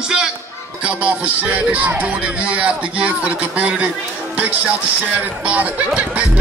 music. Come off of Shannon, she's doing it year after year for the community. Big shout to Shannon Bobbitt.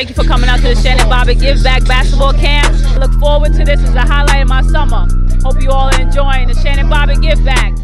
Thank you for coming out to the Shannon Bobbitt Give Back Basketball Camp. I look forward to this as a highlight of my summer. Hope you all are enjoying the Shannon Bobbitt Give Back.